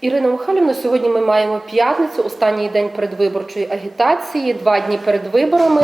Ірина Михайлівна, сьогодні ми маємо п'ятницю, останній день передвиборчої агітації, два дні перед виборами.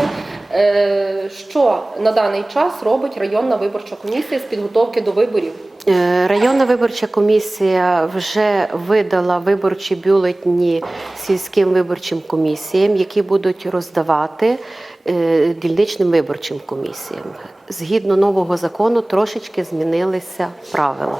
Е, Що на даний час робить районна виборча комісія з підготовки до виборів? Е, Районна виборча комісія вже видала виборчі бюлетні сільським виборчим комісіям, які будуть роздавати е, дільничним виборчим комісіям. Згідно нового закону, трошечки змінилися правила.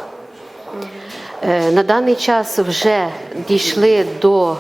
Е, На даний час вже дійшли до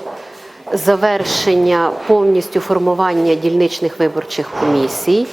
завершення повністю формування дільничних виборчих комісій.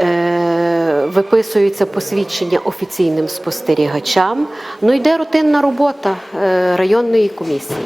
Е, Виписуються посвідчення офіційним спостерігачам. Ну йде рутинна робота е, районної комісії.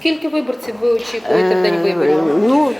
Скільки виборців ви очікуєте в день виборів? Ну,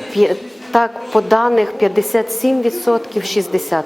так, по даних 57%, 60%.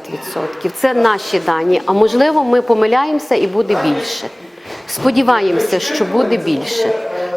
Це наші дані. А можливо, ми помиляємося і буде більше. Сподіваємося, що буде більше,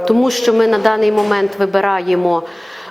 тому що ми на даний момент вибираємо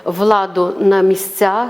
владу на місця,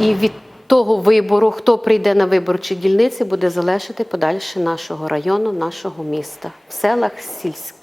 і від того вибору, хто прийде на виборчі дільниці, буде залежати подальше нашого району, нашого міста в селах сільських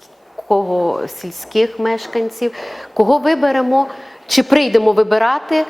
кого сільських мешканців, кого виберемо, чи прийдемо вибирати,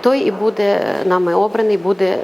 той і буде нами обраний, буде е,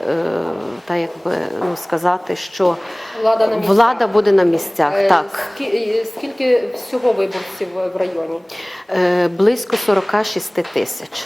так якби ну, сказати, що Влада на місцях. влада буде на місцях. Е, Так, е, Скільки всього виборців в районі? Е, близько 46 тисяч.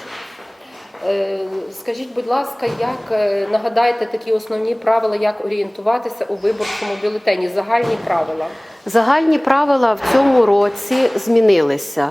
Е, Скажіть, будь ласка, як е, нагадайте такі основні правила, як орієнтуватися у виборчому бюлетені? Загальні правила. Загальні правила в цьому році змінилися.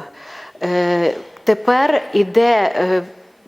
Е, Тепер іде, е,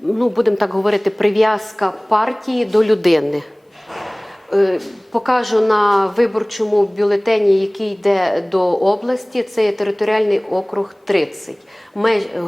ну будемо так говорити, прив'язка партії до людини. Е, Покажу на виборчому бюлетені, який йде до області. Це є територіальний округ 30. Меж, е,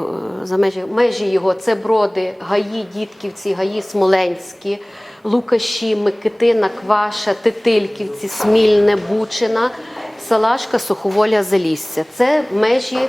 за межі, межі його це броди, гаї, дітківці, гаї Смоленські, Лукаші, Микитина, Кваша, Тетильківці, Смільне, Бучина, Салашка, Суховоля, Залісся. Це межі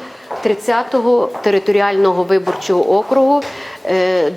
30-го територіального виборчого округу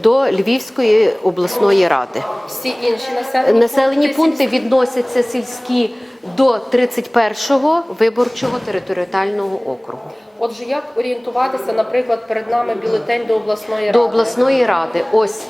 до Львівської обласної ради. Всі інші населені, Населені пункти сільські? відносяться сільські до 31-го виборчого територіального округу. Отже, як орієнтуватися, наприклад, перед нами бюлетень до обласної ради? До обласної ради. Ось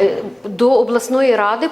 е, до обласної ради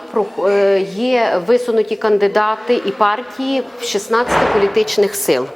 е, є висунуті кандидати і партії в 16 політичних сил.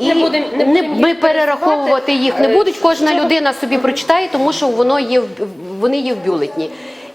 І Не будем- не не- будем ми перераховувати їх не Е, будуть. Кожна що- людина собі прочитає, тому що воно є вони є в бюлетні.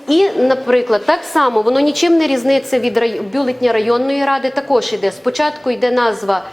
І, наприклад, так само воно нічим не різниться від рай- бюлетня районної ради. Також іде. Спочатку йде назва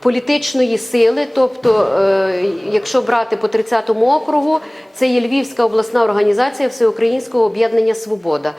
політичної сили, тобто, е, якщо брати по 30-му округу, це є Львівська обласна організація Всеукраїнського об'єднання Свобода.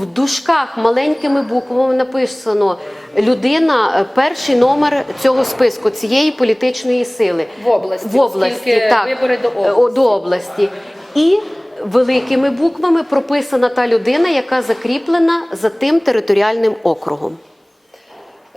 В дужках маленькими буквами написано людина, перший номер цього списку цієї політичної сили В області, в області, так, вибори до е, області. до області. І великими буквами прописана та людина, яка закріплена за тим територіальним округом.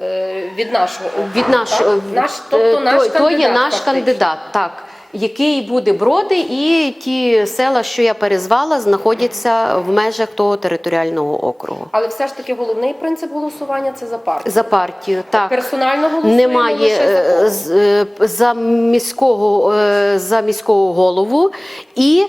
Е, Від нашого Від нашого Так? наш, тобто е, наш то, то кандидат, є наш фактично. кандидат, так. Який буде броди, і ті села, що я перезвала, знаходяться в межах того територіального округу. Але все ж таки головний принцип голосування це за партію. За партію, так. Персонально голосуємо Немає лише за е, е, за міського е, за міського голову і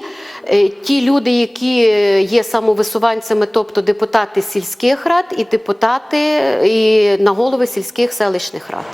ті люди, які є самовисуванцями, тобто депутати сільських рад і депутати і на голови сільських селищних рад.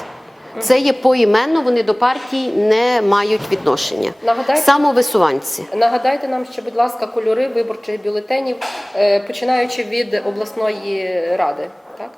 Це є поіменно, вони до партій не мають відношення. Нагадайте- Самовисуванці. Нагадайте нам що, будь ласка, кольори виборчих бюлетенів, е, починаючи від обласної ради. Так?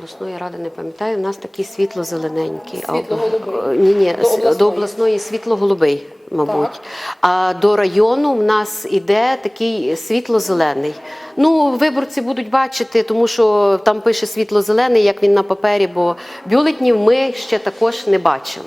Обласної ради не пам'ятаю, у нас такий світло-зелененький. А, Світло-голубий. Ні, ні, До обласної. до обласної світло-голубий, мабуть. Так. А до району в нас іде такий світло-зелений. Ну, виборці будуть бачити, тому що там пише світло-зелений, як він на папері, бо бюлетнів ми ще також не бачили.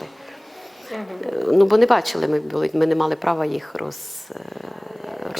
Е, Ну, бо не бачили ми бюлетні, ми не мали права їх роз, е,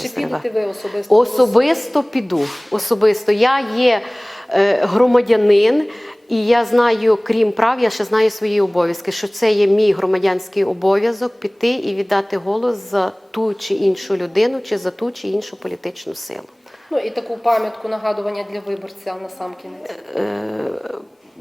Чи підете ви особисто? Особисто піду. Особисто. Я є е, громадянин, і я знаю, крім прав, я ще знаю свої обов'язки, що це є мій громадянський обов'язок піти і віддати голос за ту чи іншу людину, чи за ту чи іншу політичну силу. Ну і таку пам'ятку нагадування для виборця на сам кінець.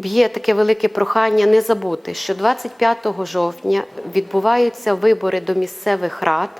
є таке велике прохання не забути, що 25 жовтня відбуваються вибори до місцевих рад,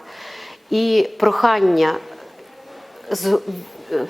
і прохання з е,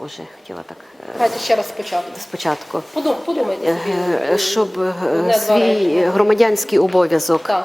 Боже, хотіла так е, Давайте ще раз спочатку. спочатку. Подум- Подумайте собі. Е, Щоб Не свій громадянський обов'язок Так.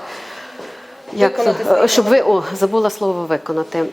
як, Виконати свій щоб ви о, забула слово виконати.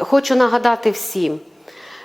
Хочу нагадати всім,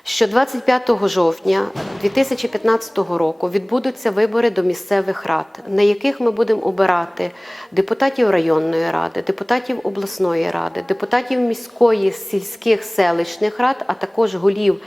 що 25 жовтня 2015 року відбудуться вибори до місцевих рад, на яких ми будемо обирати депутатів районної ради, депутатів обласної ради, депутатів міської сільських селищних рад, а також голів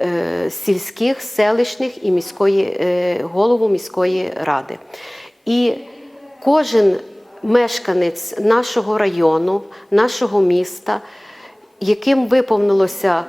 е, сільських, селищних і міської е, голову міської ради. І кожен мешканець нашого району, нашого міста, яким виповнилося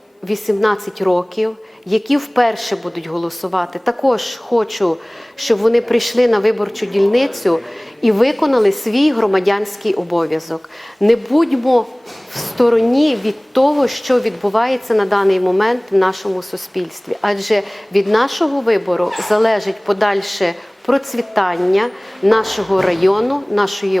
18 років, які вперше будуть голосувати. Також хочу, щоб вони прийшли на виборчу дільницю і виконали свій громадянський обов'язок. Не будьмо в стороні від того, що відбувається на даний момент в нашому суспільстві, адже від нашого вибору залежить подальше процвітання нашого району, нашої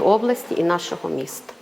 області і нашого міста.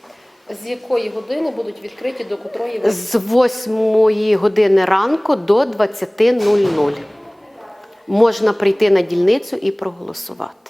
З якої години будуть відкриті до котрої З 8 години ранку до 20.00 можна прийти на дільницю і проголосувати.